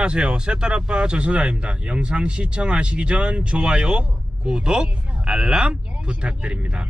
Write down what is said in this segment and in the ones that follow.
안녕하세요. 새딸아빠 전소자입니다. 영상 시청하시기 전 좋아요, 구독, 알람 부탁드립니다.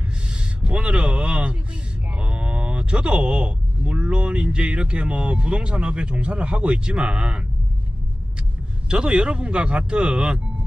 오늘은 어, 저도 물론 이제 이렇게 뭐 부동산업에 종사를 하고 있지만 저도 여러분과 같은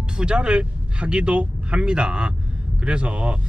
투자를 하기도 합니다. 그래서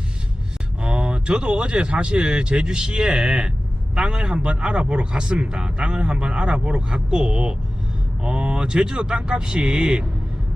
어, 저도 어제 사실 제주시에 땅을 한번 알아보러 갔습니다. 땅을 한번 알아보러 갔고 어, 제주도 땅값이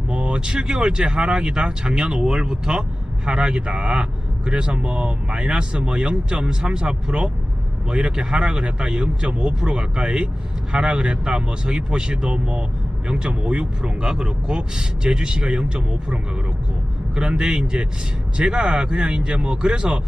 뭐 7개월째 하락이다. 작년 5월부터 하락이다. 그래서 뭐 마이너스 뭐 0.34%뭐 이렇게 하락을 했다. 0.5% 가까이 하락을 했다. 뭐 서귀포시도 뭐 0.56%인가 그렇고 제주시가 0.5%인가 그렇고 그런데 이제 제가 그냥 이제 뭐 그래서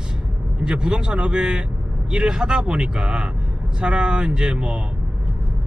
이제 부동산업에 일을 하다 보니까 사람 이제 뭐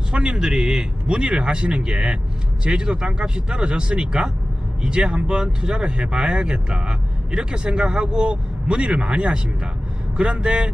손님들이 문의를 하시는 게 제주도 땅값이 떨어졌으니까 이제 한번 투자를 해봐야겠다 이렇게 생각하고 문의를 많이 하십니다. 그런데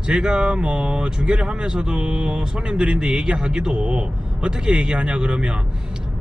제가 뭐 중개를 하면서도 손님들인데 얘기하기도 어떻게 얘기하냐 그러면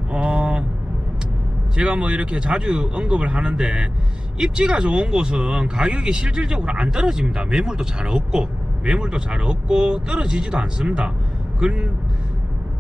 어 제가 뭐 이렇게 자주 언급을 하는데 입지가 좋은 곳은 가격이 실질적으로 안 떨어집니다. 매물도 잘 없고 매물도 잘 없고 떨어지지도 않습니다. 그,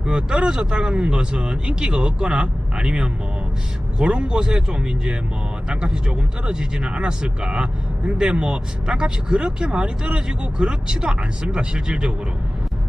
그 떨어졌다는 것은 인기가 없거나 아니면 뭐 그런 곳에 좀 이제 뭐 땅값이 조금 떨어지지는 않았을까. 근데 뭐 땅값이 그렇게 많이 떨어지고 그렇지도 않습니다. 실질적으로.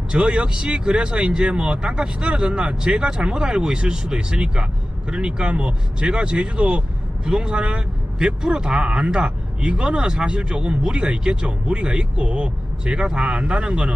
저 역시 그래서 이제 뭐 땅값이 떨어졌나 제가 잘못 알고 있을 수도 있으니까 그러니까 뭐 제가 제주도 부동산을 100%다 안다 이거는 사실 조금 무리가 있겠죠 무리가 있고 제가 다 안다는 거는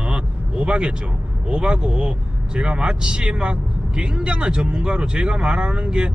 오바겠죠 오바고 제가 마치 막 굉장한 전문가로 제가 말하는 게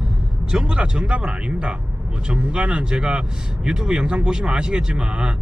전부 다 정답은 아닙니다 뭐 전문가는 제가 유튜브 영상 보시면 아시겠지만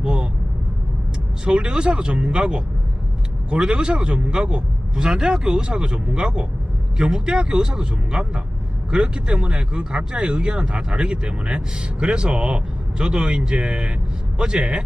뭐 서울대 의사도 전문가고 고려대 의사도 전문가고 부산대학교 의사도 전문가고 경북대학교 의사도 전문가입니다. 그렇기 때문에 그 각자의 의견은 다 다르기 때문에 그래서 저도 이제 어제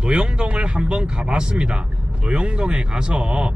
노영동을 한번 가봤습니다. 노영동에 가서 어,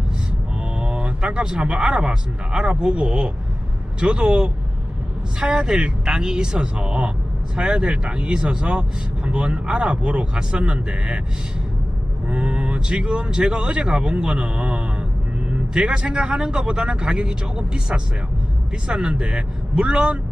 땅값을 한번 알아봤습니다. 알아보고 저도 사야 될 땅이 있어서 사야 될 땅이 있어서 한번 알아보러 갔었는데 어, 지금 제가 어제 가본 거는 음, 제가 생각하는 것보다는 가격이 조금 비쌌어요. 비쌌는데 물론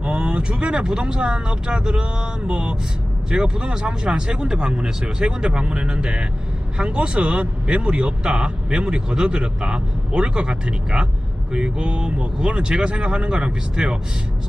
어, 주변의 부동산 업자들은 뭐 제가 부동산 사무실 한 세 군데 방문했어요. 세 군데 방문했는데 한 곳은 매물이 없다, 매물이 걷어들였다, 오를 것 같으니까. 그리고 뭐 그거는 제가 생각하는 거랑 비슷해요.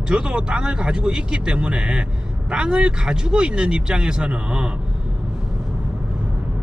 저도 땅을 가지고 있기 때문에 땅을 가지고 있는 입장에서는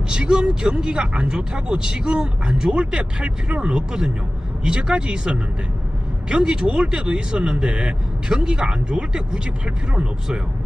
지금 경기가 안 좋다고 지금 안 좋을 때 팔 필요는 없거든요. 이제까지 있었는데 경기 좋을 때도 있었는데 경기가 안 좋을 때 굳이 팔 필요는 없어요.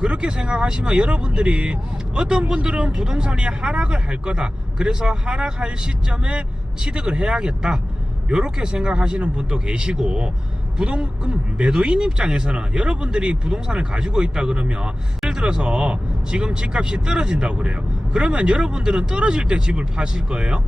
그렇게 생각하시면 여러분들이 어떤 분들은 부동산이 하락을 할 거다. 그래서 하락할 시점에 취득을 해야겠다. 이렇게 생각하시는 분도 계시고 부동 그럼 매도인 입장에서는 여러분들이 부동산을 가지고 있다 그러면 예를 들어서 지금 집값이 떨어진다고 그래요. 그러면 여러분들은 떨어질 때 집을 파실 거예요?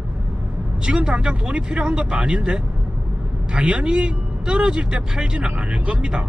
지금 당장 돈이 필요한 것도 아닌데 당연히 떨어질 때 팔지는 않을 겁니다.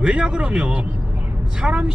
왜냐 그러면 사람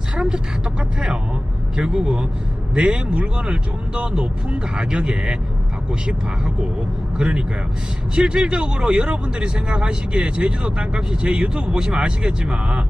사람들 다 똑같아요. 결국은 내 물건을 좀 더 높은 가격에 받고 싶어 하고 그러니까요. 실질적으로 여러분들이 생각하시기에 제주도 땅값이 제 유튜브 보시면 아시겠지만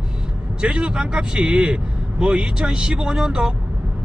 제주도 땅값이 뭐 2015년도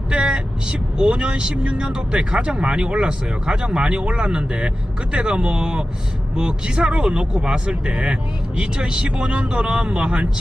때 15년 16년도 때 가장 많이 올랐어요. 가장 많이 올랐는데 그때가 뭐뭐 기사로 놓고 봤을 때 2015년도는 뭐 한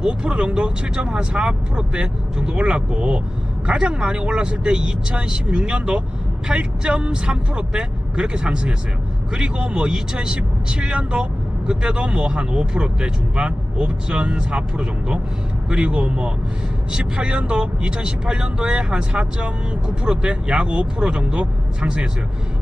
7.5% 정도 7.4%대 정도 올랐고 가장 많이 올랐을 때 2016년도 8.3%대 그렇게 상승했어요. 그리고 뭐 2017년도 그때도 뭐 한 5%대 중반 5.4% 정도 그리고 뭐 18년도 2018년도에 한 4.9%대 약 5% 정도 상승했어요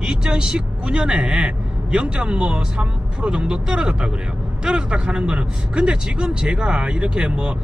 2019년에 0.3% 정도 떨어졌다 그래요. 떨어졌다 하는 거는. 근데 지금 제가 이렇게 뭐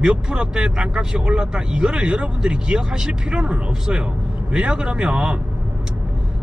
몇 프로대 땅값이 올랐다 이거를 여러분들이 기억하실 필요는 없어요. 왜냐 그러면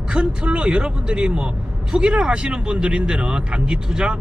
큰 틀로 여러분들이 뭐 투기를 하시는 분들인데는 단기 투자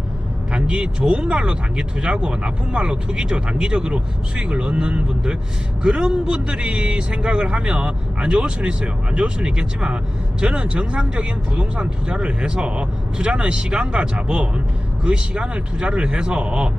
단기 좋은 말로 단기 투자고 나쁜 말로 투기죠. 단기적으로 수익을 얻는 분들. 그런 분들이 생각을 하면 안 좋을 수는 있어요. 안 좋을 수는 있겠지만 저는 정상적인 부동산 투자를 해서 투자는 시간과 자본 그 시간을 투자를 해서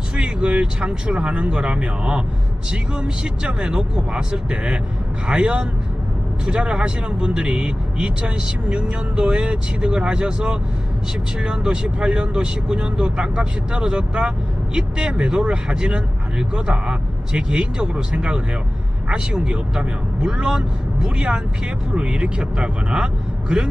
수익을 창출하는 거라며 지금 시점에 놓고 봤을 때 과연 투자를 하시는 분들이 2016년도에 취득을 하셔서 17년도, 18년도, 19년도 땅값이 떨어졌다? 이때 매도를 하지는 않을 거다. 제 개인적으로 생각을 해요. 아쉬운 게 없다면 물론 무리한 PF를 일으켰다거나 그런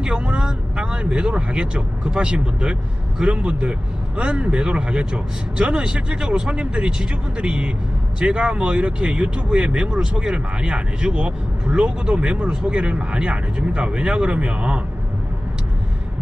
경우는 땅을 매도를 하겠죠. 급하신 분들 그런 분들은 매도를 하겠죠. 저는 실질적으로 손님들이 지주분들이 제가 뭐 이렇게 유튜브에 매물을 소개를 많이 안 해주고 블로그도 매물을 소개를 많이 안 해줍니다. 왜냐 그러면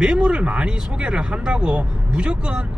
매물을 많이 소개를 한다고 무조건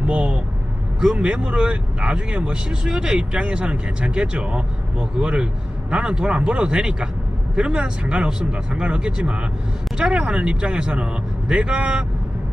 뭐 그 매물을 나중에 뭐 실수요자 입장에서는 괜찮겠죠. 뭐 그거를 나는 돈 안 벌어도 되니까 그러면 상관없습니다. 상관없겠지만 투자를 하는 입장에서는 내가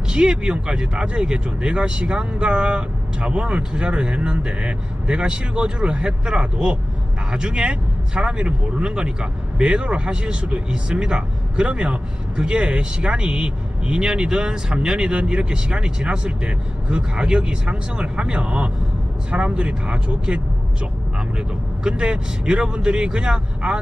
기회비용까지 따져야겠죠. 내가 시간과 자본을 투자를 했는데 내가 실거주를 했더라도 나중에 사람 이름 모르는 거니까 매도를 하실 수도 있습니다. 그러면 그게 시간이 2년이든 3년이든 이렇게 시간이 지났을 때 그 가격이 상승을 하면 사람들이 다 좋겠죠. 아무래도. 근데 여러분들이 그냥 아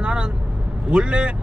나는 원래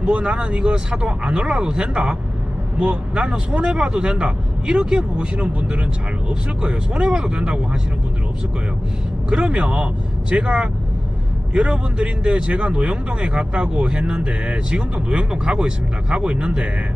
뭐 나는 이거 사도 안 올라도 된다. 뭐 나는 손해봐도 된다. 이렇게 보시는 분들은 잘 없을 거예요. 손해봐도 된다고 하시는 분들은 없을 거예요. 그러면 제가 여러분들인데 제가 노영동에 갔다고 했는데 지금도 노영동 가고 있습니다. 가고 있는데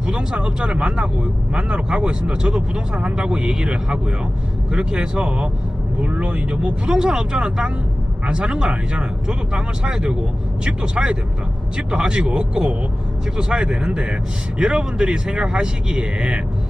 부동산 업자를 만나고 만나러 가고 있습니다. 저도 부동산 한다고 얘기를 하고요. 그렇게 해서 물론 이제 뭐 부동산 업자는 땅 안 사는 건 아니잖아요. 저도 땅을 사야 되고 집도 사야 됩니다. 집도 아직 없고 집도 사야 되는데 여러분들이 생각하시기에 어,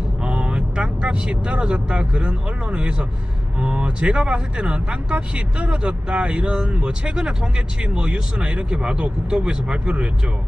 땅값이 떨어졌다 그런 언론에 의해서 어, 제가 봤을 때는 땅값이 떨어졌다 이런 뭐 최근에 통계치 뭐 뉴스나 이렇게 봐도 국토부에서 발표를 했죠.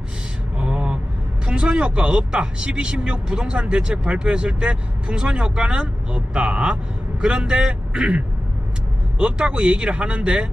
어, 풍선 효과 없다. 12, 16 부동산 대책 발표했을 때 풍선 효과는 없다. 그런데 없다고 얘기를 하는데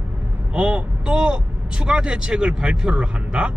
어, 또 추가 대책을 발표를 한다.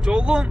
조금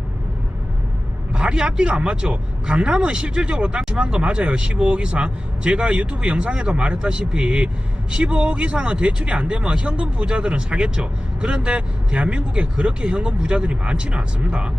말이 앞뒤가 안 맞죠. 강남은 실질적으로 땅 심한 거 맞아요. 15억 이상. 제가 유튜브 영상에도 말했다시피 15억 이상은 대출이 안 되면 현금 부자들은 사겠죠. 그런데 대한민국에 그렇게 현금 부자들이 많지는 않습니다.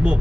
뭐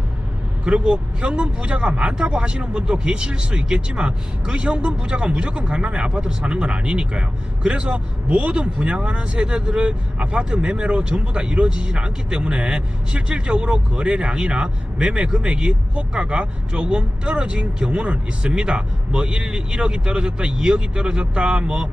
그리고 현금 부자가 많다고 하시는 분도 계실 수 있겠지만 그 현금 부자가 무조건 강남에 아파트를 사는 건 아니니까요. 그래서 모든 분양하는 세대들을 아파트 매매로 전부 다 이루어지지는 않기 때문에 실질적으로 거래량이나 매매 금액이 호가가 조금 떨어진 경우는 있습니다. 뭐 1, 1억이 떨어졌다, 2억이 떨어졌다, 뭐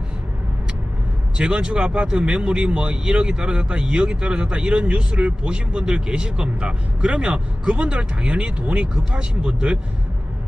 재건축 아파트 매물이 뭐 1억이 떨어졌다 2억이 떨어졌다 이런 뉴스를 보신 분들 계실 겁니다. 그러면 그분들 당연히 돈이 급하신 분들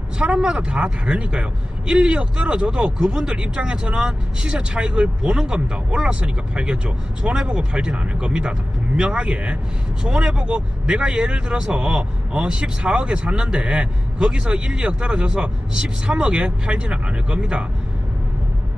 사람마다 다 다르니까요. 1, 2억 떨어져도 그분들 입장에서는 시세 차익을 보는 겁니다. 올랐으니까 팔겠죠. 손해보고 팔진 않을 겁니다. 다 분명하게. 손해보고 내가 예를 들어서 어 14억에 샀는데 거기서 1, 2억 떨어져서 13억에 팔지는 않을 겁니다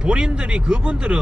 본인들이 그분들은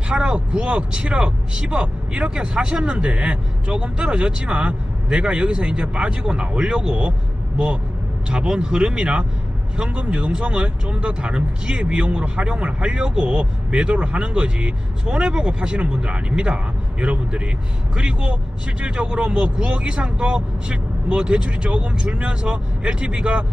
8억, 9억, 7억, 10억 이렇게 사셨는데 조금 떨어졌지만 내가 여기서 이제 빠지고 나오려고 뭐 자본 흐름이나 현금 유동성을 좀 더 다른 기회 비용으로 활용을 하려고 매도를 하는 거지 손해보고 파시는 분들 아닙니다 여러분들이. 그리고 실질적으로 뭐 9억 이상도 실, 뭐 대출이 조금 줄면서 LTV가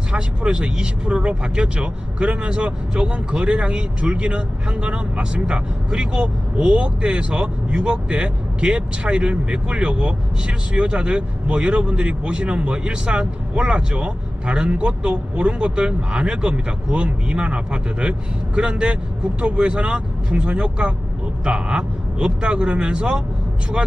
40%에서 20%로 바뀌었죠. 그러면서 조금 거래량이 줄기는 한 거는 맞습니다. 그리고 5억대에서 6억대 갭 차이를 메꾸려고 실수요자들 뭐 여러분들이 보시는 뭐 일산 올랐죠. 다른 곳도 오른 곳들 많을 겁니다. 9억 미만 아파트들. 그런데 국토부에서는 풍선 효과 없다. 없다 그러면서 추가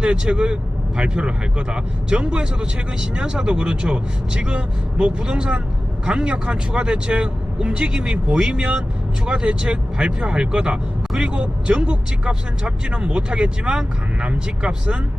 대책을 발표를 할 거다 정부에서도 최근 신년사도 그렇죠 지금 뭐 부동산 강력한 추가 대책 움직임이 보이면 추가 대책 발표할 거다 그리고 전국 집값은 잡지는 못하겠지만 강남 집값은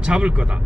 잡을 거다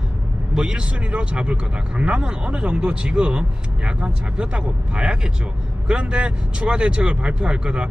뭐 1순위로 잡을 거다. 강남은 어느 정도 지금 약간 잡혔다고 봐야겠죠. 그런데 추가 대책을 발표할 거다.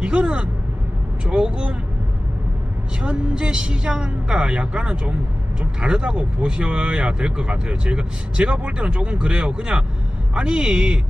이거는 조금 현재 시장과 약간은 좀, 좀 다르다고 보셔야 될 것 같아요. 제가, 제가 볼 때는 조금 그래요. 그냥, 아니,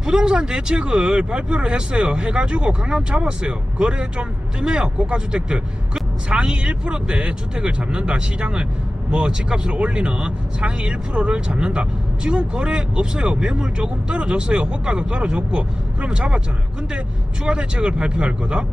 부동산 대책을 발표를 했어요. 해가지고 강남 잡았어요. 거래 좀 뜸해요. 고가주택들. 그 상위 1%대 주택을 잡는다. 시장을 뭐 집값을 올리는 상위 1%를 잡는다. 지금 거래 없어요. 매물 조금 떨어졌어요. 호가도 떨어졌고. 그러면 잡았잖아요. 근데 추가 대책을 발표할 거다?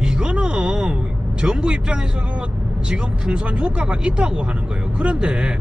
이거는 정부 입장에서도 지금 풍선 효과가 있다고 하는 거예요. 그런데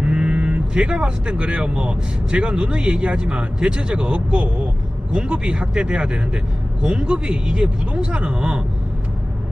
음, 제가 봤을 땐 그래요. 뭐 제가 누누이 얘기하지만 대체제가 없고 공급이 확대돼야 되는데 공급이 이게 부동산은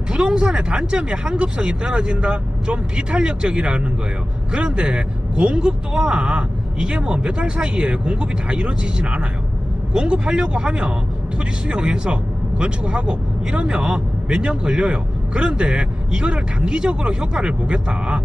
부동산의 단점이 한급성이 떨어진다. 좀 비탄력적이라는 거예요. 그런데 공급 또한 이게 뭐 몇 달 사이에 공급이 다 이루어지진 않아요. 공급하려고 하면 토지 수용해서 건축하고 이러면 몇 년 걸려요. 그런데 이거를 단기적으로 효과를 보겠다.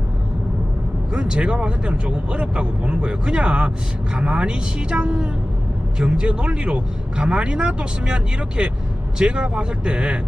그건 제가 봤을 때는 조금 어렵다고 보는 거예요. 그냥 가만히 시장 경제 논리로 가만히 놔뒀으면 이렇게 제가 봤을 때,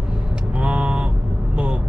어, 뭐,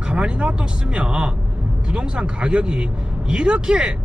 가만히 놔뒀으면 부동산 가격이 이렇게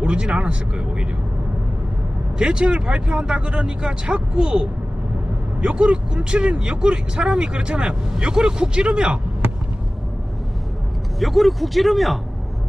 오르진 않았을 거예요, 오히려. 대책을 발표한다 그러니까 자꾸 옆구리 꿈치는 옆구리 사람이 그렇잖아요. 옆구리 쿡 찌르면 옆구리 쿡 찌르면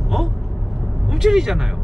어 움츠리잖아요.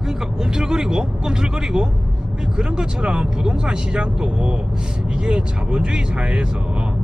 그러니까 움틀거리고 꿈틀거리고 그런 것처럼 부동산 시장도 이게 자본주의 사회에서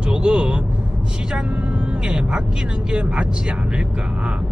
조금 시장에 맡기는 게 맞지 않을까.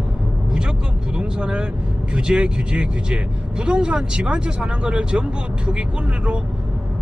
무조건 부동산을 규제, 규제, 규제. 부동산 집 한 채 사는 거를 전부 투기꾼으로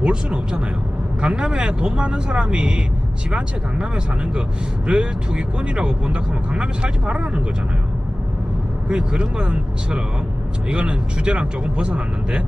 볼 수는 없잖아요. 강남에 돈 많은 사람이 집 한 채 강남에 사는 거를 투기꾼이라고 본다 하면 강남에 살지 말라는 거잖아요. 그 그런 것처럼 이거는 주제랑 조금 벗어났는데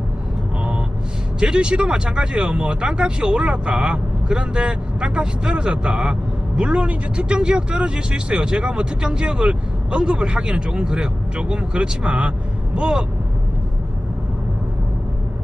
어, 제주시도 마찬가지예요. 뭐 땅값이 올랐다. 그런데 땅값이 떨어졌다. 물론 이제 특정 지역 떨어질 수 있어요. 제가 뭐 특정 지역을 언급을 하기는 조금 그래요. 조금 그렇지만 뭐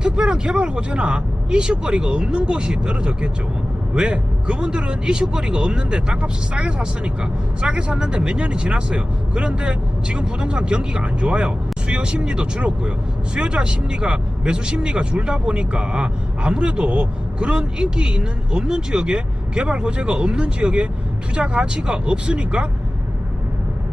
특별한 개발 호재나 이슈거리가 없는 곳이 떨어졌겠죠. 왜? 그분들은 이슈거리가 없는데 땅값을 싸게 샀으니까 싸게 샀는데 몇 년이 지났어요. 그런데 지금 부동산 경기가 안 좋아요. 수요 심리도 줄었고요. 수요자 심리가 매수 심리가 줄다 보니까 아무래도 그런 인기 있는 없는 지역에 개발 호재가 없는 지역에 투자 가치가 없으니까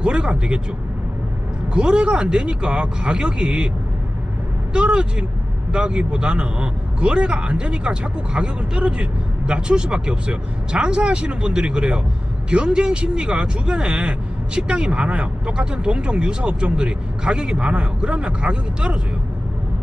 거래가 안 되겠죠. 거래가 안 되니까 가격이 떨어진 다기보다는 거래가 안 되니까 자꾸 가격을 떨어지 낮출 수밖에 없어요. 장사하시는 분들이 그래요. 경쟁 심리가 주변에 식당이 많아요. 똑같은 동종 유사 업종들이 가격이 많아요. 그러면 가격이 떨어져요.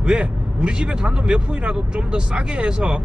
왜? 우리 집에 단돈 몇 푼이라도 좀 더 싸게 해서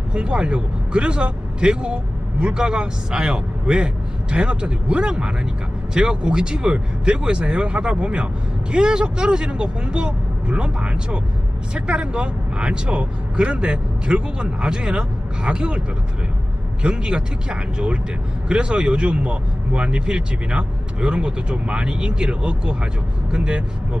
홍보하려고. 그래서 대구 물가가 싸요. 왜? 자영업자들이 워낙 많으니까. 제가 고깃집을 대구에서 해- 하다 보면 계속 떨어지는 거 홍보 물론 많죠. 색다른 거 많죠. 그런데 결국은 나중에는 가격을 떨어뜨려요. 경기가 특히 안 좋을 때. 그래서 요즘 뭐 무한리필집이나 이런 것도 좀 많이 인기를 얻고 하죠. 근데 뭐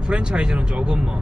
프랜차이즈는 조금 뭐,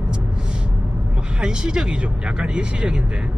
뭐 한시적이죠. 약간 일시적인데.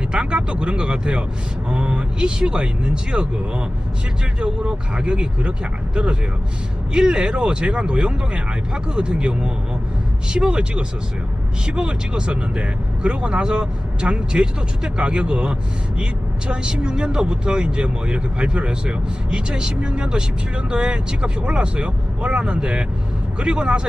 이 땅값도 그런 것 같아요. 어, 이슈가 있는 지역은 실질적으로 가격이 그렇게 안 떨어져요. 일례로 제가 노영동의 아이파크 같은 경우 10억을 찍었었어요. 10억을 찍었었는데 그러고 나서 장 제주도 주택 가격은 2016년도부터 이제 뭐 이렇게 발표를 했어요. 2016년도 17년도에 집값이 올랐어요. 올랐는데 그리고 나서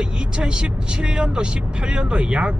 2017년도 18년도에 약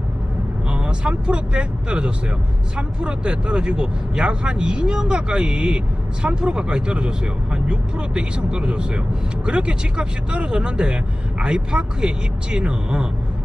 어, 3%대 떨어졌어요. 3%대 떨어지고 약 한 2년 가까이 3% 가까이 떨어졌어요. 한 6%대 이상 떨어졌어요. 그렇게 집값이 떨어졌는데 아이파크의 입지는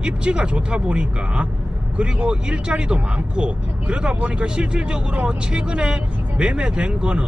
입지가 좋다 보니까 그리고 일자리도 많고 그러다 보니까 실질적으로 최근에 매매된 거는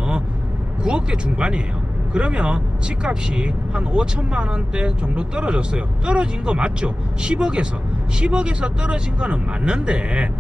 9억 대 중반이에요. 그러면 집값이 한 5천만 원대 정도 떨어졌어요. 떨어진 거 맞죠? 10억에서 10억에서 떨어진 거는 맞는데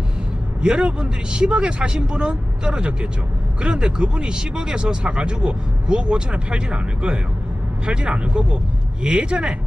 여러분들이 10억에 사신 분은 떨어졌겠죠. 그런데 그분이 10억에서 사가지고 9억 5천에 팔지는 않을 거예요. 팔지는 않을 거고 예전에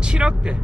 7억대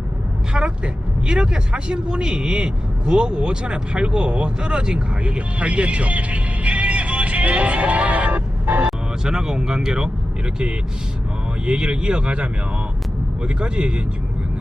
8억대 이렇게 사신 분이 9억 5천에 팔고 떨어진 가격에 팔겠죠. 어, 전화가 온 관계로 이렇게 어, 얘기를 이어가자면 어디까지 얘기했는지 모르겠네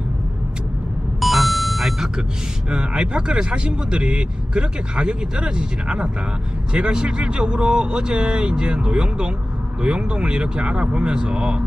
아 아이파크. 어, 아이파크를 사신 분들이 그렇게 가격이 떨어지지는 않았다. 제가 실질적으로 어제 이제 노영동 노영동을 이렇게 알아보면서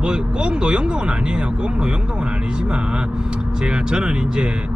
뭐 꼭 노영동은 아니에요. 꼭 노영동은 아니지만 제가 저는 이제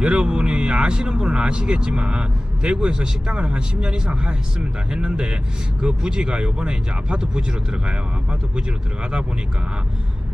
여러분이 아시는 분은 아시겠지만 대구에서 식당을 한 10년 이상 하- 했습니다. 했는데 그 부지가 요번에 이제 아파트 부지로 들어가요. 아파트 부지로 들어가다 보니까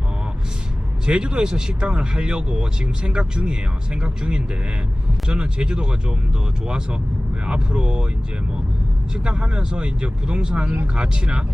어 제주도에서 식당을 하려고 지금 생각 중이에요. 생각 중인데 저는 제주도가 좀 더 좋아서 왜 앞으로 이제 뭐 식당 하면서 이제 부동산 가치나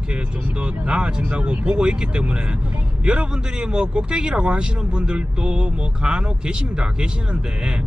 그렇게 좀 더 나아진다고 보고 있기 때문에 여러분들이 뭐 꼭대기라고 하시는 분들도 뭐 간혹 계십니다 계시는데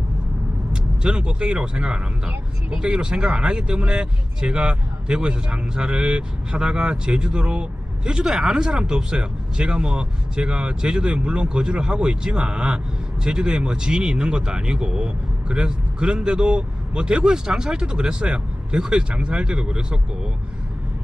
저는 꼭대기라고 생각 안 합니다. 꼭대기로 생각 안 하기 때문에 제가 대구에서 장사를 하다가 제주도로 제주도에 아는 사람도 없어요. 제가 뭐 제가 제주도에 물론 거주를 하고 있지만 제주도에 뭐 지인이 있는 것도 아니고 그래서 그런데도 뭐 대구에서 장사할 때도 그랬어요. 대구에서 장사할 때도 그랬었고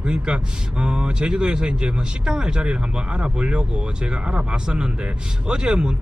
그러니까 어 제주도에서 이제 뭐 식당할 자리를 한번 알아보려고 제가 알아봤었는데 어제 문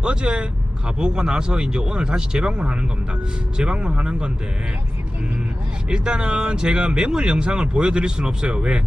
어제 가보고 나서 이제 오늘 다시 재방문하는 겁니다. 재방문하는 건데 음, 일단은 제가 매물 영상을 보여드릴 수는 없어요. 왜?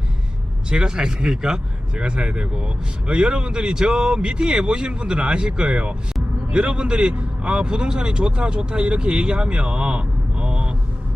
제가 사야 되니까 제가 사야 되고 어, 여러분들이 저 미팅해 보신 분들은 아실 거예요. 여러분들이 아 부동산이 좋다 좋다 이렇게 얘기하면 어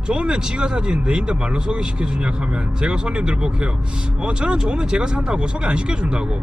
좋으면 지가 사지 내인데 말로 소개시켜 주냐 하면 제가 손님들 복해요. 어 저는 좋으면 제가 산다고 소개 안 시켜 준다고.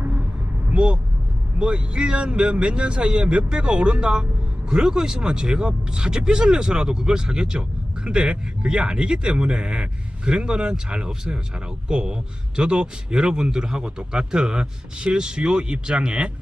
뭐뭐 1년 몇몇년 사이에 몇 배가 오른다. 그럴 거 있으면 제가 사채빚을 내서라도 그걸 사겠죠. 근데 그게 아니기 때문에 그런 거는 잘 없어요. 잘 없고 저도 여러분들하고 똑같은 실수요 입장에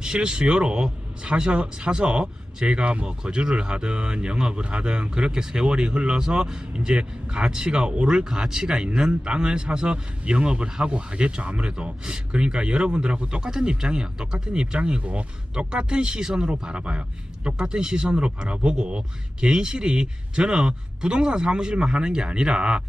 실수요로 사셔, 사서 제가 뭐 거주를 하든 영업을 하든 그렇게 세월이 흘러서 이제 가치가 오를 가치가 있는 땅을 사서 영업을 하고 하겠죠 아무래도. 그러니까 여러분들하고 똑같은 입장이에요. 똑같은 입장이고 똑같은 시선으로 바라봐요. 똑같은 시선으로 바라보고 개인실이 저는 부동산 사무실만 하는 게 아니라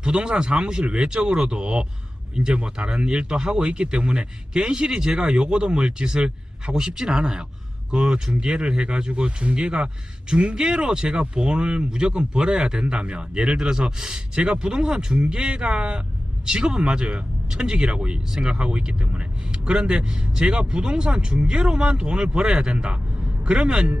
부동산 사무실 외적으로도 이제 뭐 다른 일도 하고 있기 때문에 개인실이 제가 요거도 뭘 짓을 하고 싶진 않아요. 그 중개를 해가지고 중개가 중개로 제가 돈을 무조건 벌어야 된다면 예를 들어서 제가 부동산 중개가 직업은 맞아요. 천직이라고 이- 생각하고 있기 때문에 그런데 제가 부동산 중개로만 돈을 벌어야 된다. 그러면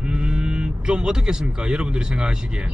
음, 좀 어떻겠습니까? 여러분들이 생각하시기에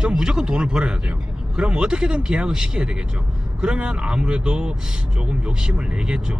좀 무조건 돈을 벌어야 돼요. 그럼 어떻게든 계약을 시켜야 되겠죠. 그러면 아무래도 조금 욕심을 내겠죠.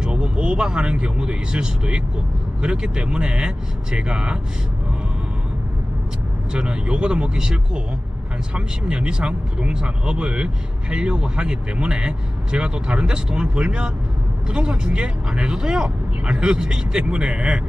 조금 오버하는 경우도 있을 수도 있고 그렇기 때문에 제가 어, 저는 요거도 먹기 싫고 한 30년 이상 부동산 업을 하려고 하기 때문에 제가 또 다른 데서 돈을 벌면 부동산 중개 안 해도 돼요. 안 해도 되기 때문에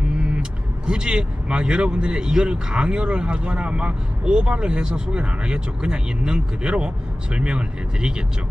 음, 굳이 막 여러분들이 이거를 강요를 하거나 막 오바를 해서 소개는 안 하겠죠. 그냥 있는 그대로 설명을 해 드리겠죠.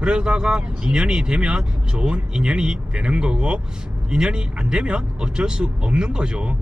그러다가 인연이 되면 좋은 인연이 되는 거고 인연이 안 되면 어쩔 수 없는 거죠.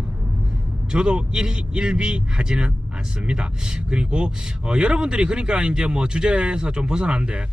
저도 일희 일비 하지는 않습니다. 그리고 어, 여러분들이 그러니까 이제 뭐 주제에서 좀 벗어난데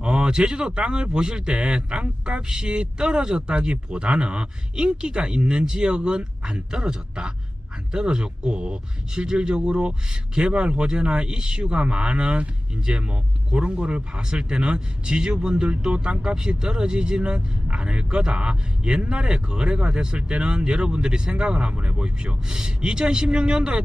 어, 제주도 땅을 보실 때 땅값이 떨어졌다기 보다는 인기가 있는 지역은 안 떨어졌다. 안 떨어졌고 실질적으로 개발 호재나 이슈가 많은 이제 뭐 그런 거를 봤을 때는 지주분들도 땅값이 떨어지지는 않을 거다. 옛날에 거래가 됐을 때는 여러분들이 생각을 한번 해보십시오. 2016년도에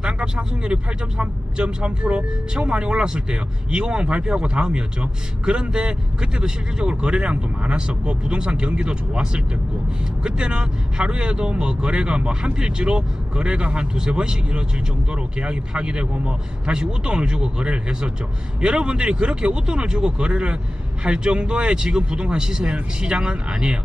땅값 상승률이 8.3.3% 최고 많이 올랐을 때요. 2공항 발표하고 다음이었죠. 그런데 그때도 실질적으로 거래량도 많았었고 부동산 경기도 좋았을 때고 그때는 하루에도 뭐 거래가 뭐 한 필지로 거래가 한 두세 번씩 이루어질 정도로 계약이 파기되고 뭐 다시 웃돈을 주고 거래를 했었죠. 여러분들이 그렇게 웃돈을 주고 거래를 할 정도의 지금 부동산 시세, 시장은 아니에요.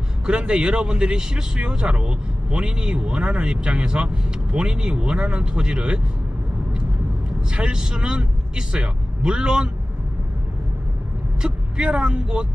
그런데 여러분들이 실수요자로 본인이 원하는 입장에서 본인이 원하는 토지를 살 수는 있어요. 물론 특별한 곳,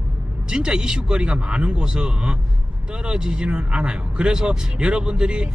진짜 이슈거리가 많은 곳은 떨어지지는 않아요. 그래서 여러분들이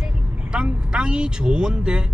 땅, 땅이 좋은데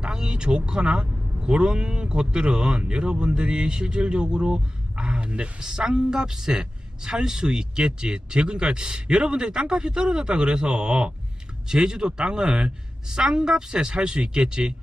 땅이 좋거나 그런 곳들은 여러분들이 실질적으로 아, 네, 싼 값에 살 수 있겠지. 제 그러니까 여러분들이 땅값이 떨어졌다 그래서 제주도 땅을 싼 값에 살 수 있겠지.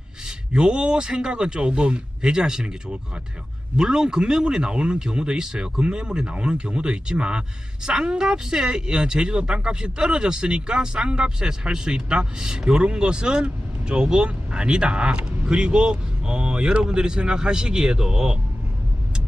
요 생각은 조금 배제하시는 게 좋을 것 같아요. 물론 급매물이 나오는 경우도 있어요. 급매물이 나오는 경우도 있지만 싼 값에 어, 제주도 땅값이 떨어졌으니까 싼 값에 살 수 있다. 요런 것은 조금 아니다. 그리고 어, 여러분들이 생각하시기에도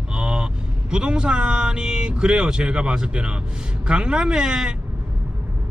어, 부동산이 그래요. 제가 봤을 때는 강남에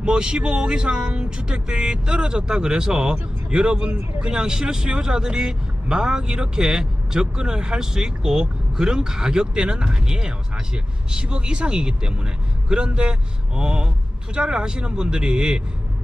뭐 15억 이상 주택들이 떨어졌다 그래서 여러분 그냥 실수요자들이 막 이렇게 접근을 할 수 있고 그런 가격대는 아니에요 사실. 10억 이상이기 때문에. 그런데 어 투자를 하시는 분들이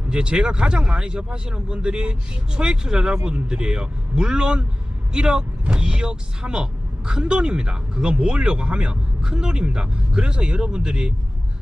이제 제가 가장 많이 접하시는 분들이 소액 투자자분들이에요. 물론 1억 2억 3억 큰 돈입니다. 그거 모으려고 하면 큰 돈입니다. 그래서 여러분들이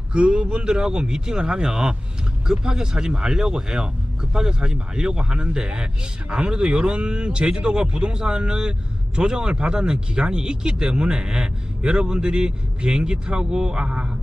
그분들하고 미팅을 하면 급하게 사지 말려고 해요. 급하게 사지 말려고 하는데 아무래도 이런 제주도가 부동산을 조정을 받았는 기간이 있기 때문에 여러분들이 비행기 타고 아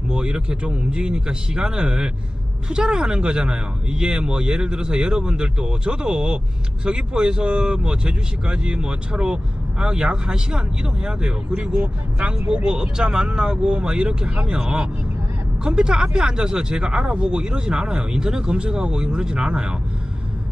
뭐 이렇게 좀 움직이니까 시간을 투자를 하는 거잖아요. 이게 뭐 예를 들어서 여러분들도 저도 서귀포에서 뭐 제주시까지 뭐 차로 아, 약 1시간 이동해야 돼요. 그리고 땅 보고 업자 만나고 막 이렇게 하면 컴퓨터 앞에 앉아서 제가 알아보고 이러진 않아요. 인터넷 검색하고 이러진 않아요.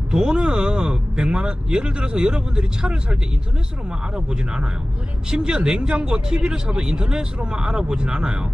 돈은 100만원, 예를 들어서 여러분들이 차를 살 때 인터넷으로만 알아보진 않아요. 심지어 냉장고, TV를 사도 인터넷으로만 알아보진 않아요.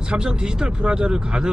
삼성 디지털 프라자를 가든,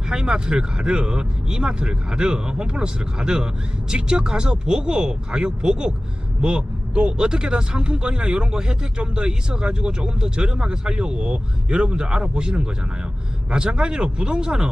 하이마트를 가든, 이마트를 가든, 홈플러스를 가든, 직접 가서 보고, 가격 보고, 뭐, 또 어떻게든 상품권이나 이런 거 혜택 좀 더 있어 가지고 조금 더 저렴하게 살려고 여러분들 알아보시는 거잖아요. 마찬가지로 부동산은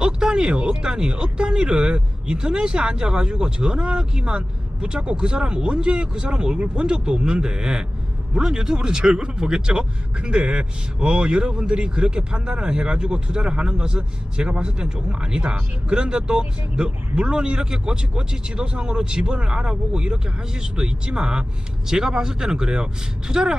억 단위예요, 억 단위. 억 단위를 인터넷에 앉아 가지고 전화기만 붙잡고 그 사람 언제 그 사람 얼굴 본 적도 없는데 물론 유튜브로 제 얼굴을 보겠죠. 근데 어, 여러분들이 그렇게 판단을 해가지고 투자를 하는 것은 제가 봤을 땐 조금 아니다. 그런데 또 너- 물론 이렇게 꼬치꼬치 지도상으로 지번을 알아보고 이렇게 하실 수도 있지만 제가 봤을 때는 그래요. 투자를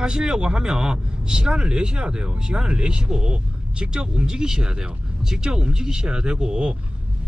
하시려고 하면 시간을 내셔야 돼요. 시간을 내시고 직접 움직이셔야 돼요. 직접 움직이셔야 되고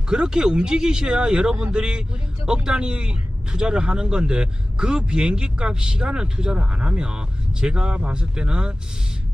그렇게 움직이셔야 여러분들이 억 단위 투자를 하는 건데 그 비행기 값 시간을 투자를 안 하면 제가 봤을 때는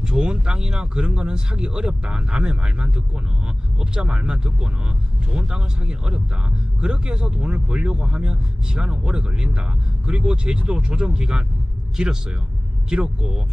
좋은 땅이나 그런 거는 사기 어렵다. 남의 말만 듣고는 업자 말만 듣고는 좋은 땅을 사기는 어렵다. 그렇게 해서 돈을 벌려고 하면 시간은 오래 걸린다. 그리고 제주도 조정 기간 길었어요 길었고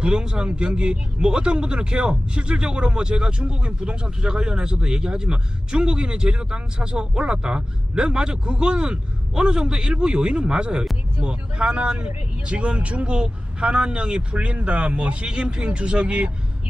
부동산 경기 뭐 어떤 분들은 캐요. 실질적으로 뭐 제가 중국인 부동산 투자 관련해서도 얘기하지만 중국인이 제주도 땅 사서 올랐다. 네 맞아. 그거는 어느 정도 일부 요인은 맞아요. 뭐 한한 지금 중국 한한령이 풀린다. 뭐 시진핑 주석이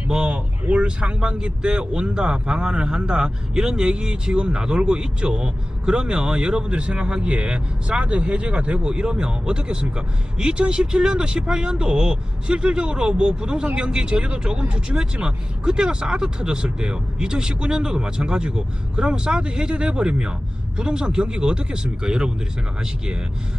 뭐 올 상반기 때 온다 방한을 한다. 이런 얘기 지금 나돌고 있죠 그러면 여러분들이 생각하기에 사드 해제가 되고 이러면 어떻겠습니까? 2017년도 18년도 실질적으로 뭐 부동산 경기 제주도 조금 주춤했지만 그때가 사드 터졌을 때요. 2019년도도 마찬가지고 그러면 사드 해제돼 버리면 부동산 경기가 어떻겠습니까? 여러분들이 생각하시기에.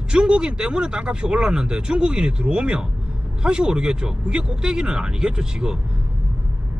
중국인 때문에 땅값이 올랐는데 중국인이 들어오면 다시 오르겠죠. 그게 꼭대기는 아니겠죠 지금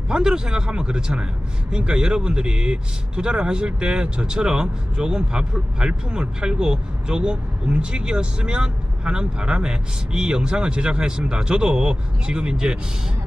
반대로 생각하면 그렇잖아요. 그러니까 여러분들이 투자를 하실 때 저처럼 조금 발품- 발품을 팔고 조금 움직였으면 하는 바람에 이 영상을 제작하였습니다. 저도 지금 이제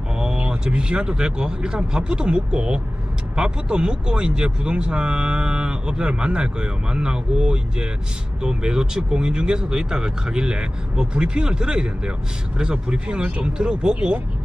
어 점심시간도 됐고 일단 밥부터 먹고 밥부터 먹고 이제 부동산 업자를 만날 거예요. 만나고 이제 또 매도 측 공인중개사도 있다가 가길래 뭐 브리핑을 들어야 된대요. 그래서 브리핑을 좀 들어보고 어,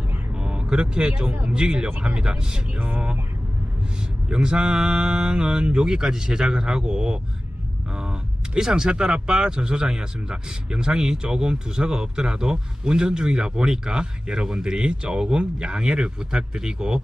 그렇게 좀 움직이려고 합니다. 어, 영상은 여기까지 제작을 하고 어, 이상 셋딸 아빠 전 소장이었습니다. 영상이 조금 두서가 없더라도 운전 중이다 보니까 여러분들이 조금 양해를 부탁드리고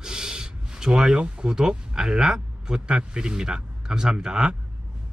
좋아요, 구독, 알람 부탁드립니다. 감사합니다.